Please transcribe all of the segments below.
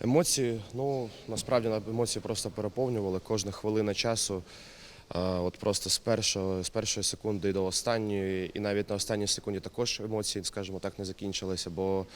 Емоції, ну насправді на- емоції просто переповнювали кожна хвилина часу. От просто з першого з першої секунди до останньої, і навіть на останній секунді також емоції, скажімо так, не закінчилися, бо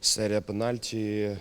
серія пенальті,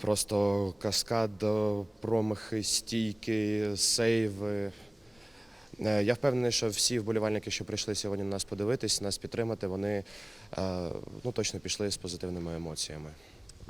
просто каскад, промахи, стійки, сейви. Е, Я впевнений, що всі вболівальники, що прийшли сьогодні на нас подивитись, нас підтримати, вони ну, точно пішли з позитивними емоціями.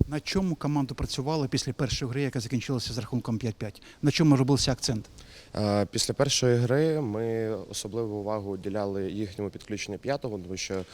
На чому команду працювали після першої гри, яка закінчилася з рахунком 5-5? На чому робився акцент? Е, Після першої гри ми особливу увагу уділяли їхньому підключенню п'ятого, тому що е,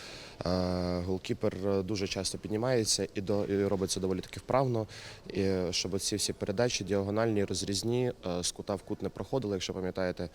голкіпер дуже часто піднімається і, до, і робить це доволі таки вправно. Щоб ці всі передачі діагональні, розрізні, е, з кута в кут не проходили. Якщо пам'ятаєте,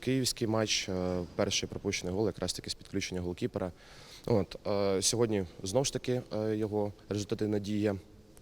київський матч, перший пропущений гол, якраз таки з підключення голкіпера. От, е, сьогодні знову ж таки е, його результативна дія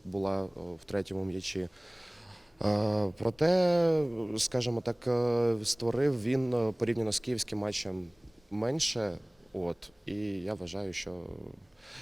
була е, в третьому м'ячі. Проте, скажімо так, створив він порівняно з київським матчем менше. От, і я вважаю, що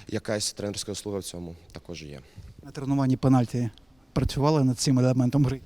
якась тренерська услуга в цьому також є. На тренуванні пенальті працювали над цим елементом гри.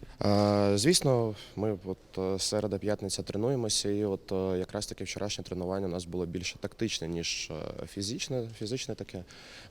Звісно, ми от е, середа п'ятниця тренуємося, і от е, якраз таки вчорашнє тренування у нас було більше тактичне, ніж е, фізичне. Фізичне таке.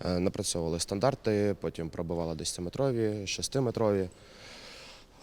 Напрацьовували стандарти, потім пробивали 10-метрові, 6-метрові.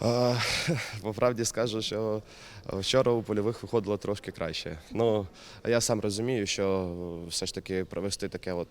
Е, По правді скажу, що вчора у польових виходило трошки краще. Ну, я сам розумію, що все ж таки провести таке от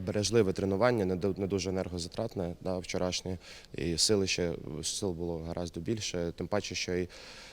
бережливе тренування, не дуже енергозатратне, да, вчорашнє, і сили ще сил було гаразд більше. Тим паче, що і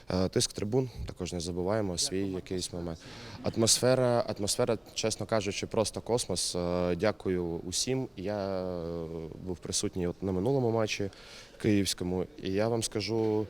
е, тиск трибун, також не забуваємо свій якийсь момент. Атмосфера, атмосфера, чесно кажучи, просто космос. Е, Дякую усім. Я е, був присутній от на минулому матчі київському, і я вам скажу.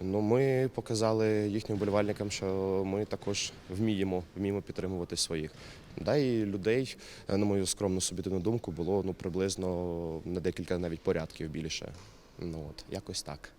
Ну, ми показали їхнім вболівальникам, що ми також вміємо, вміємо підтримувати своїх. Да, і людей, на мою скромну суб'єктивну думку, було ну приблизно на декілька навіть порядків більше. Ну от якось так.